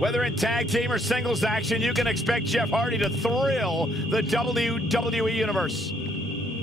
Whether in tag team or singles action, you can expect Jeff Hardy to thrill the WWE Universe.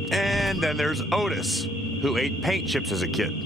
And then there's Otis, who ate paint chips as a kid.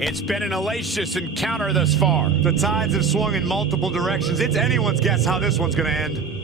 It's been an hellacious encounter thus far. The tides have swung in multiple directions. It's anyone's guess how this one's going to end.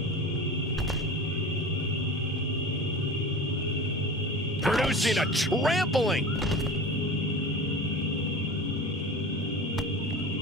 Producing a trampling.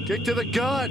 Kick to the gut.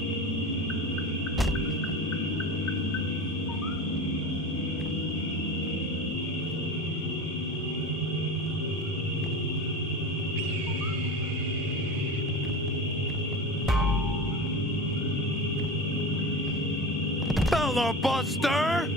Hello, Buster!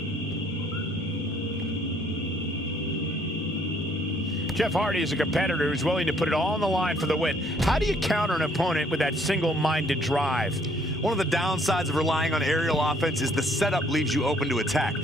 Jeff Hardy is a competitor who's willing to put it all on the line for the win. How do you counter an opponent with that single-minded drive? One of the downsides of relying on aerial offense is the setup leaves you open to attack.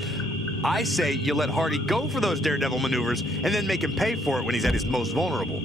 I say you let Hardy go for those daredevil maneuvers and then make him pay for it when he's at his most vulnerable.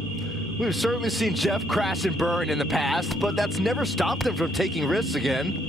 We've certainly seen Jeff crash and burn in the past, but that's never stopped him from taking risks again.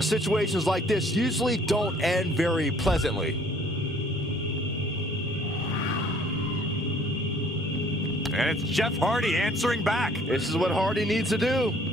Situations like this usually don't end very pleasantly. And it's Jeff Hardy answering back. This is what Hardy needs to do.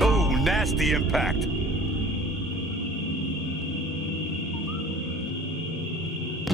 Oh, nasty impact.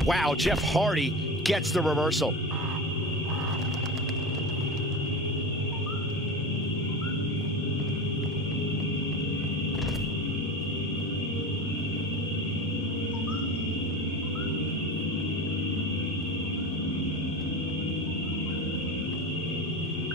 Wow, Jeff Hardy gets the reversal.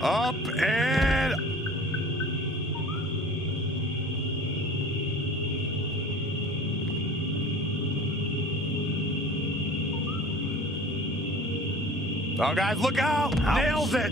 Up and Oh, guys, look out! Nails it!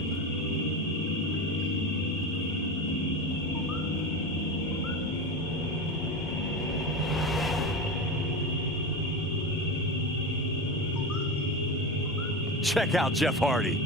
Check out Jeff Hardy.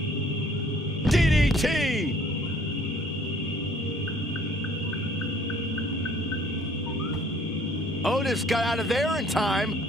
DDT! Otis got out of there in time.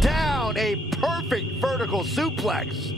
Down a perfect vertical suplex.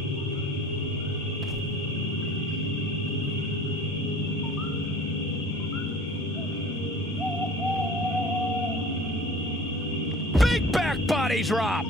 Big back body drop.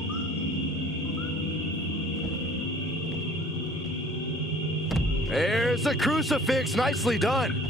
There's the crucifix. Nicely done.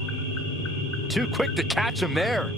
Too quick to catch him there.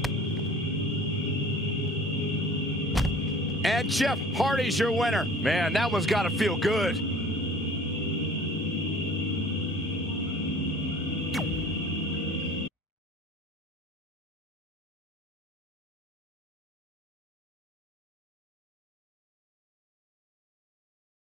And Jeff Hardy's your winner. Man, that one's got to feel good.